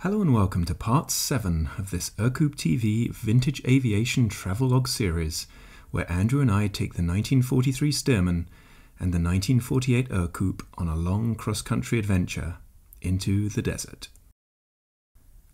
Hello and welcome to part 7 of this Ercoupe TV Vintage Aviation Travelogue series, where Andrew and I take the 1943 Stearman and the 1948 Ercoupe on a long cross-country adventure into the desert.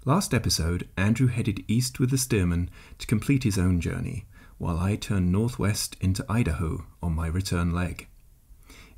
Last episode, Andrew headed east with the Stearman to complete his own journey, while I turned northwest into Idaho on my return leg.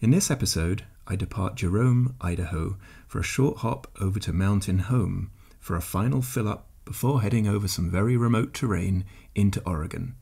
In this episode, I depart Jerome, Idaho, for a short hop over to Mountain Home for a final fill up before heading over some very remote terrain into Oregon.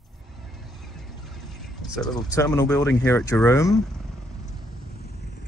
It's a little terminal building here at Jerome.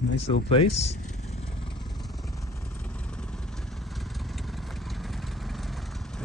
Nice little place.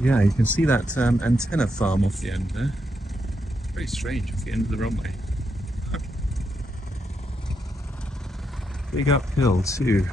Yeah, you can see that um, antenna farm off the end there. Very strange off the end of the runway. Big uphill too.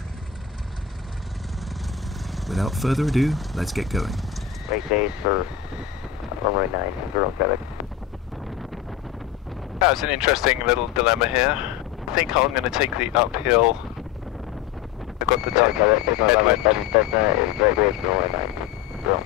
Without further ado, let's get going. Make days for runway 9, zero traffic. That's an interesting little dilemma here. I think I'm going to take the uphill. I've got the Zero tech traffic, it's my runway headwind. 7, Cessna is right base for runway 9, zero.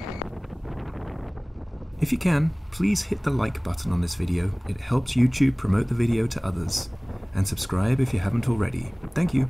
If you can, please hit the like button on this video. It helps YouTube promote the video to others. And subscribe if you haven't already. Thank you.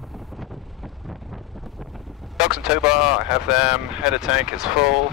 Dogs and tow bar, I have them. Header tank is full.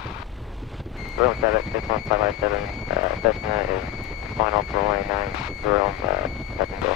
Zero traffic, 61557, uh, Cessna is final for runway 9, zero, uh, second go.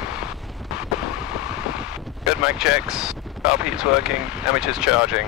Good mic checks. RP's working. Ammeter's charging.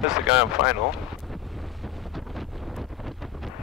There's the guy on final.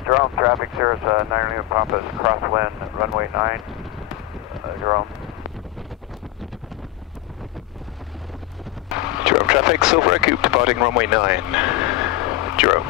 Jerome, traffic, Cirrus uh, 9 Lima Pampas, crosswind, runway 9. Jerome. Jerome traffic, Silver Coupe departing runway 9. Jerome.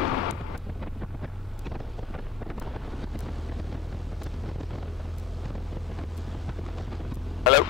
Hello?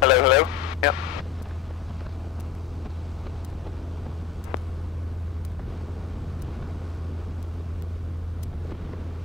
Hello, hello? Yep.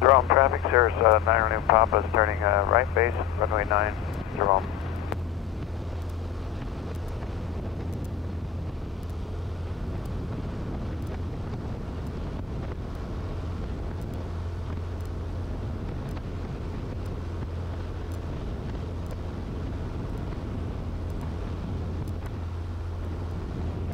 Jerome, Cirrus uh, 9 Lima Pampas, turning uh, right base, runway 9. Jerome.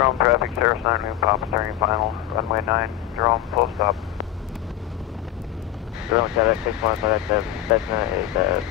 Jerome, traffic, Cirrus 9 Lima Pampas, turning final, runway 9. Jerome, full stop. Zero traffic, 61557, Cessna is, uh,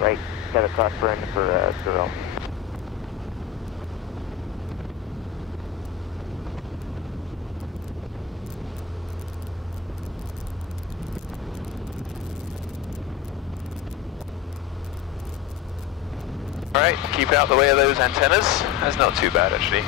right, got a cross burn for, uh, zero. Alright, keep out the way of those antennas. That's not too bad actually.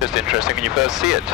Just interesting when you first see it.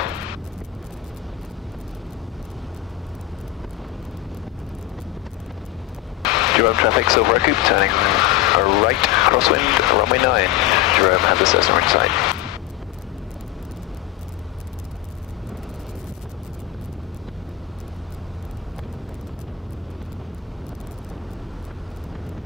Jerome traffic, Silver Coupe turning A right crosswind, runway 9. Jerome had the Cessna in sight.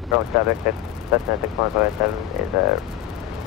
Zero traffic, Cess- Cessna 61557 is, uh,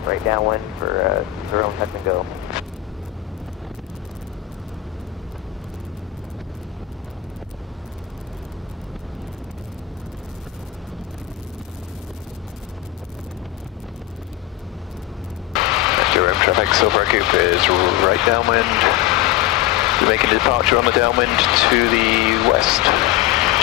right downwind for, uh, zero, touch and go. Jerome traffic, Silver Coupe is right downwind. We're making a departure on the downwind to the west.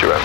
Jerome.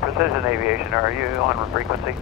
Precision Aviation, are you on frequency?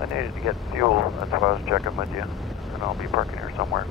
I needed to get fuel, that's why I was checking with you. And I'll be parking here somewhere.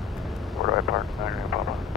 Where do I park? Nine Lima Papa.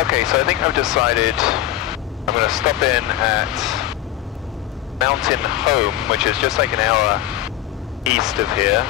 Okay, so I think I've decided I'm going to stop in at Mountain Home, which is just like an hour east of here.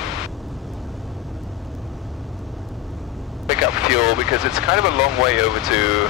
Pick up fuel because it's kind of a long way over to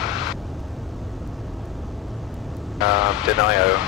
um, Denio,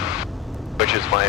which is my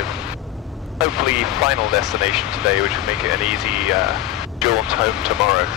hopefully final destination today, which will make it an easy uh, jaunt home tomorrow.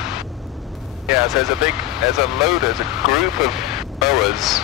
Yeah, so there's a big, there's a load, there's a group of MOAs,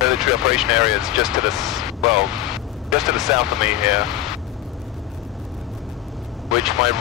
military operation areas just to the, well, just to the south of me here, which my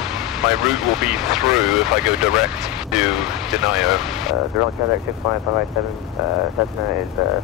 my route will be through if I go direct to Denio. Uh, drone traffic 65557, uh, Cessna is uh,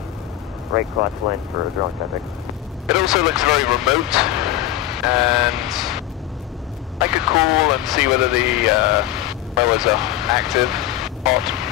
right crosswind for drone traffic. It also looks very remote, and I could call and see whether the uh, MOAs are active, hot,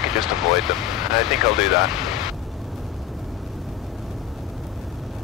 I could just avoid them, I think I'll do that.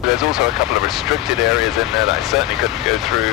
There's also a couple of restricted areas in there that I certainly couldn't go through.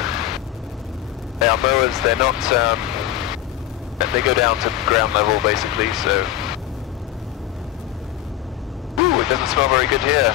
They are MOAs, they're not, um, they go down to ground level basically, so... Ooh, it doesn't smell very good here.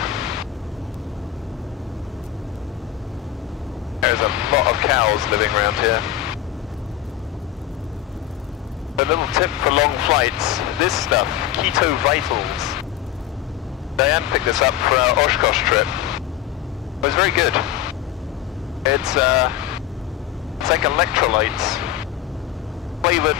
There's a lot of cows living around here. A little tip for long flights, this stuff, Keto Vitals. Diane picked this up for our Oshkosh trip. It was very good. It's, uh, it's like electrolytes. Flavored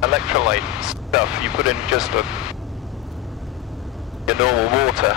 electrolyte stuff you put in just a, your normal water.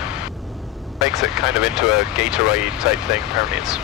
Makes it kind of into a Gatorade type thing. Apparently it's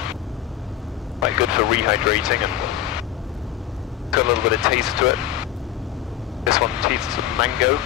quite good for rehydrating and got a little bit of taste to it. This one of mango.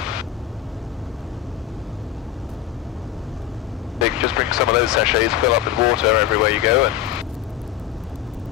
You just bring some of those sachets, fill up with water everywhere you go, and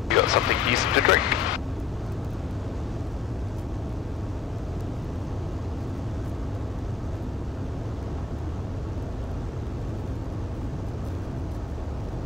you got something decent to drink.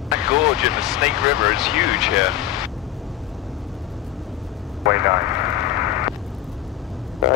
That gorge in the Snake River is huge here. Way nine.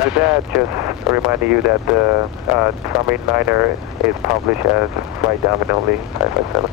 Roger that, just reminding you that the uh, Summit Niner is published as flight downwind only 557.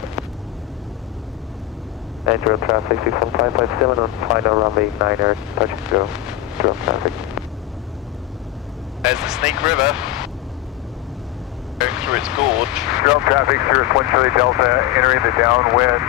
Enter traffic 61557 on final runway Niner, touch and go, drone traffic. There's the Snake River. Going through its gorge. Drone traffic, Cirrus 1 Charlie Delta, entering the downwind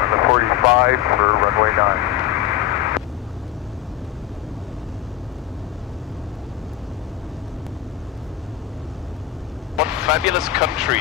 on the 45 for runway 9. Fabulous country.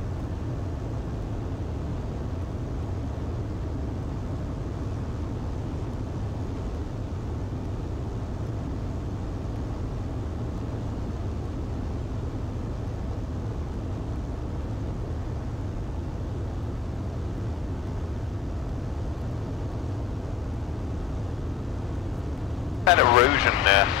That erosion there.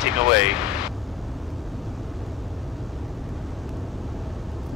Slowly eating away.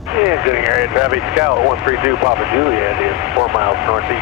Incoming area traffic, Scout 132 Papa Juliet is 4 miles northeast.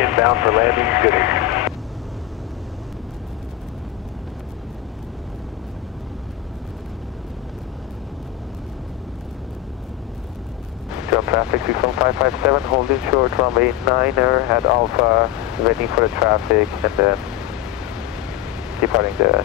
Inbound for landing, Gooding. Drone traffic 61557, holding short runway Niner er, at Alpha, waiting for the traffic and then departing the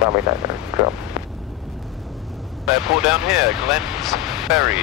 runway Niner. Drone. Airport down here, Glenns Ferry.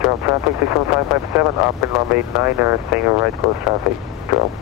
Drone traffic 61557, up in runway Niner, staying right close traffic. Drone.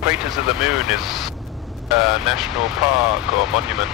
Craters of the Moon is a national park or monument.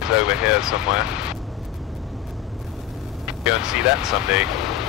It's over here somewhere. Go and see that someday.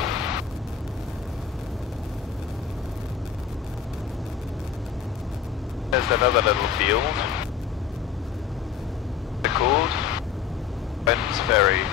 There's another little field. They're called Glenns Ferry.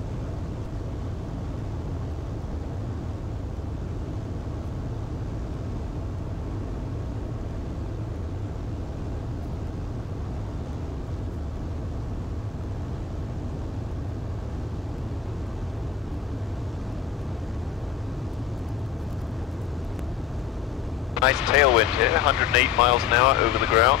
Nice tailwind here, 108 miles an hour over the ground.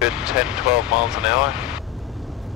Good 10, 12 miles an hour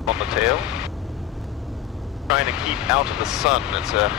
on the tail. Trying to keep out of the sun. It's a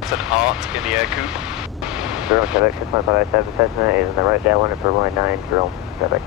it's an art in the Ercoupe. Zero Quebec 6157 Cessna is in the right downwind for runway 9 Zero Quebec.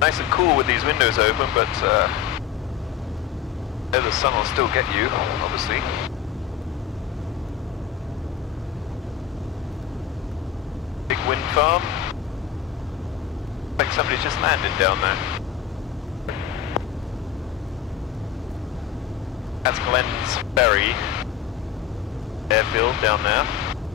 Nice and cool with these windows open, but uh, the sun will still get you, obviously. Farm. Like somebody just landed down there. That's Glenns Ferry airfield down there.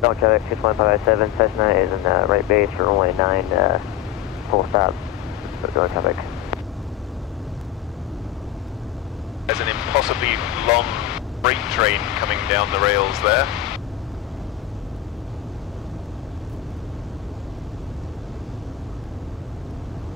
Zero Quebec 6157 Cessna is in the right base for runway 9 uh, full stop. Zero Quebec. There's an impossibly long freight train coming down the rails there.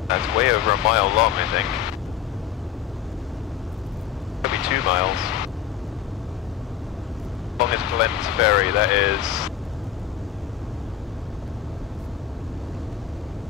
That's way over a mile long, I think. Could be two miles. Long as Glenns Ferry, that is...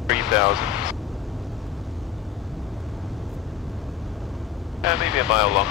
3,000. Uh, maybe a mile long.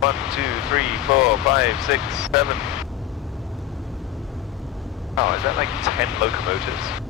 One, two, three, four, five, six, seven. Oh, is that like ten locomotives?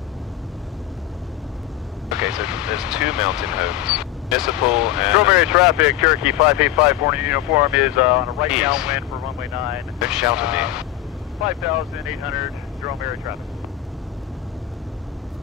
Okay, so there's two mountain homes. Municipal and... Strawberry traffic, Cherokee 585 Morning Uniform is uh, on a right East. downwind for runway 9. Don't shout at me. 5,800, Jerome traffic.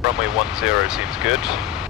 Runway 10 seems good.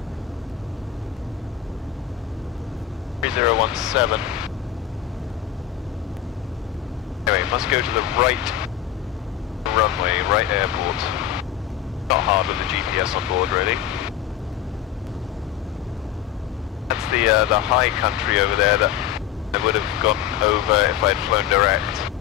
3017. Anyway, must go to the right runway, right airport. Not hard with the GPS on board, really. That's the uh, the high country over there that I would have gone over if I'd flown direct.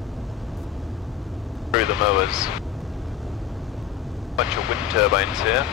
Through the MOAs. Bunch of wind turbines here.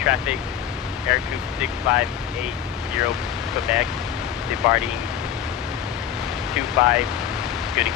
Gooding traffic, Ercoupe 6580 Quebec, departing 25 Gooding.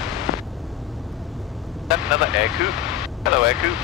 Is that another air coupe? Hello, air coupe.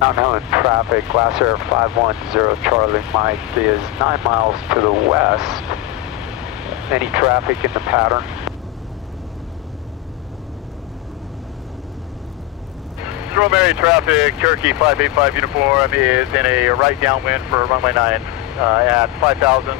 Mountain Home traffic, Glasair 510 Charlie Mike is 9 miles to the west. Any traffic in the pattern? Jerome area traffic, Cherokee 585 Uniform is in a right downwind for runway 9 uh, at 5,000.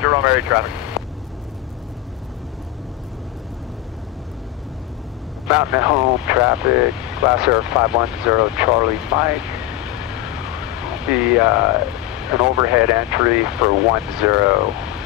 Jerome area traffic. Mountain Home traffic, Glasair 510 Charlie Mike. Be uh, an overhead entry for 10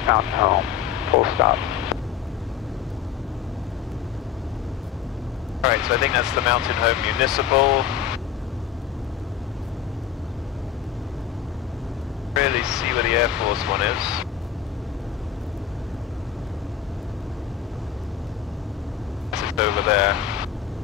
Mountain Home. Full stop. Alright, so I think that's the Mountain Home Municipal. Really see where the Air Force one is. Over there.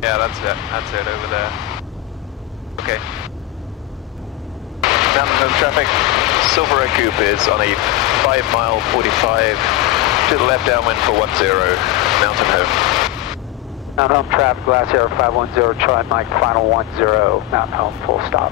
Yeah, that's it. That's it over there. Okay. Mountain Home traffic. Silver Ercoupe is on a 5 mile 45 to the left downwind for 10 Mountain Home. Mountain Home traffic, Glasair 510 Charlie Mike, final 10 Mountain Home, full stop.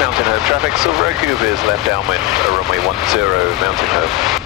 Mountain Home traffic, Silver Oak is left downwind, runway 10, Mountain Home.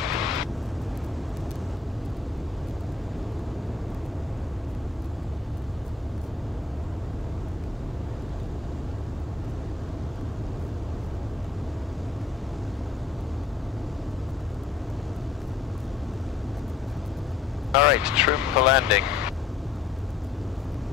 Alright, trim for landing.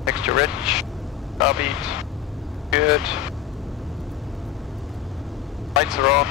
Extra rich, carb heat, good. Lights are on.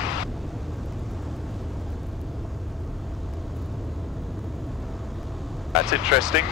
That's interesting.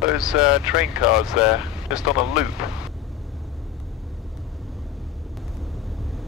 Those uh, train cars there, just on a loop.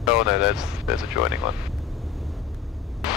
Oh no, there's there's a joining one.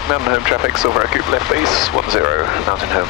Mountain Home traffic, Silver Echo left base, 10, Mountain Home.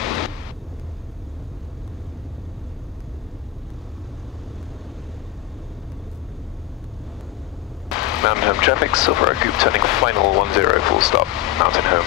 Mountain Home traffic, Silver Echo turning final 10, full stop, Mountain Home.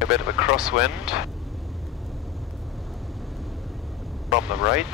A bit of a crosswind from the right.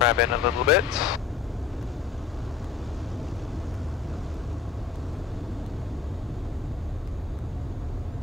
Grab in a little bit.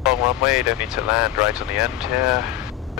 Long runway, don't need to land right on the end here.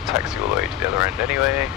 Taxi all the way to the other end anyway.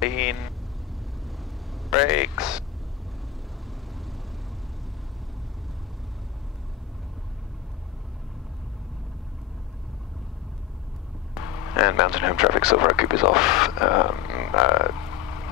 Lean. Brakes. And Mountain Home traffic, Silver Coupe is off. Um, uh,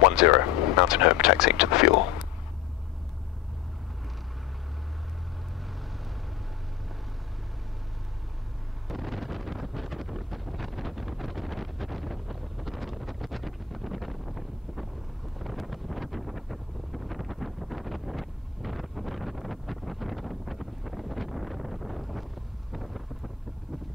1-0, Mountain Home taxiing to the fuel.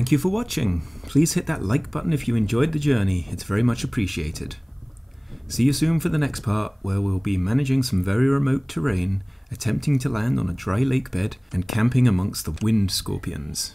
Thank you for watching. Please hit that like button if you enjoyed the journey, it's very much appreciated. See you soon for the next part, where we'll be managing some very remote terrain, attempting to land on a dry lake bed, and camping amongst the wind scorpions.